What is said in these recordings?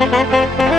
Auzit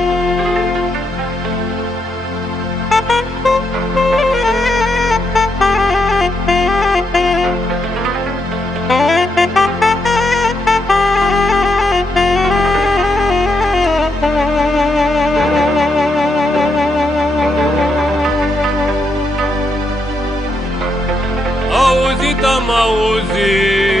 auzit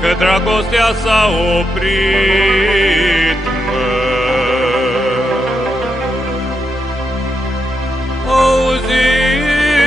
Că dragostea s-a oprit, mă. Auzit,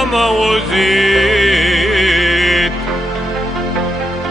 am auzit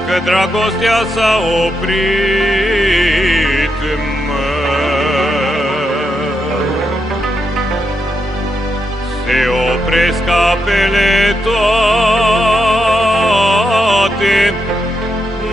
Că dragostea s-a oprit, opresc apele toate,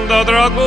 dar dragostea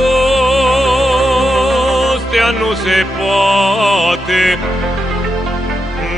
nu se poate,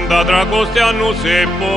dar dragostea nu se poate.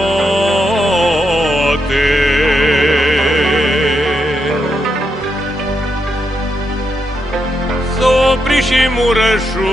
S-o opri și murășul,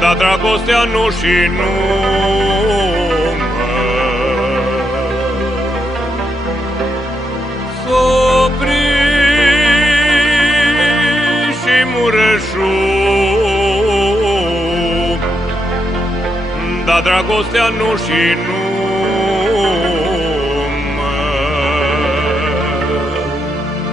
dar dragostea nu și nu mureșul, dar dragostea nu și nu mă.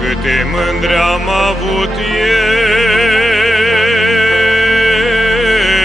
Câte mândre am avut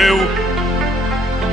eu,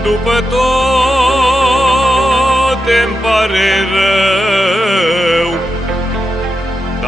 după tot îmi pare rău,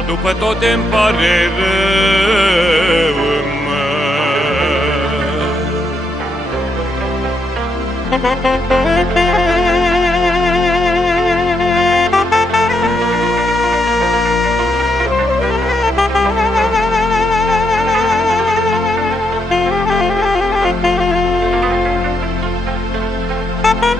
dar după tot îmi pare rău, mă.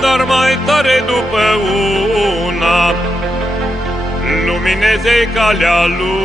Dar mai tare după una. Luminezei calea luna.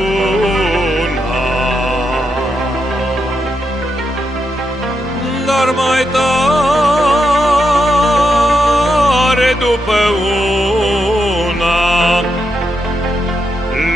Dar mai tare după una.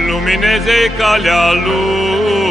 Luminezei calea luna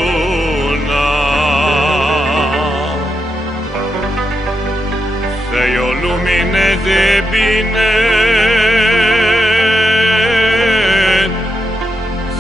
bine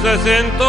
Să se întorcă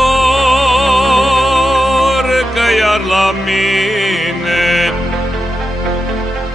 iar la mine.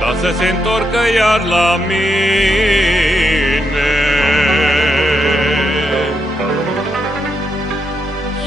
Dar să se întorcă iar la mine.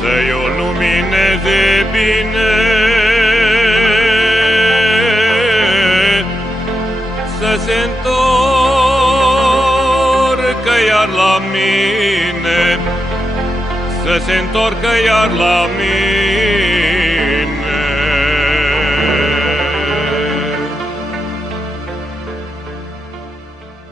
Să-i o lumineze bine iar la mine Să se întorcă iar la mine